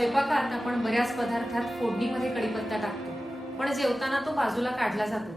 स्वयंपाकात आपण बऱ्याच पदार्थात फोडणीमध्ये कढीपत्ता टाकतो. पण जेवताना तो बाजूला काढला जातो.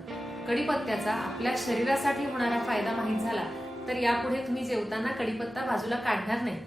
कढीपत्त्याचा आपल्या शरीरासाठी होणारा फायदा माहीत झाला तर यापुढे तुम्ही जेवताना कढीपत्ता बाजूला काढणार नाही.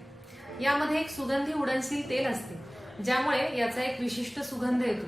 यामध्ये एक सुगंधी उडनशील तेल असते ज्यामुळे याचा एक विशिष्ट सुगंध येतो.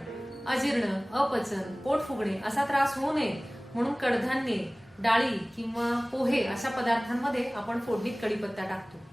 अजीर्ण अपचन पोट फुगणे असा त्रास होऊ नये म्हणून कडधान्ये डाळी किंवा पोहे अशा पदार्थांमध्ये आपण फोडणीत कढीपत्ता टाकतो.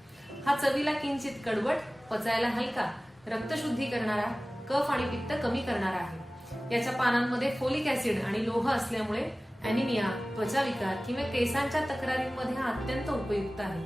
हा चवीला किंचित कडवट पचायला हलका रक्तशुद्धी करणारा कफ आणि पित्त कमी करणारा आहे. याच्या पानांमध्ये फोलिक ऍसिड आणि लोह असल्यामुळे अॅनिमिया त्वचाविकार किंवा केसांच्या तक्रारींमध्ये हा अत्यंत उपयुक्त आहे.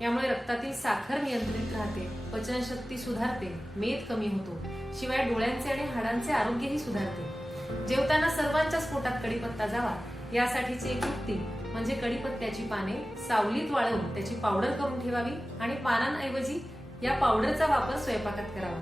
यामुळे रक्तातील साखर नियंत्रित राहते पचनशक्ती सुधारते मेद कमी होतो शिवाय डोळ्यांचे आणि हाडांचे आरोग्यही सुधारते. जेवताना सर्वांच्याच पोटात कडीपत्ता जावा यासाठीची एक युक्ती म्हणजे कडीपत्त्याची पाने सावलीत वाळवून त्याची पावडर करून ठेवावी आणि पानांऐवजी या पावडरचा वापर स्वयंपाकात करावा.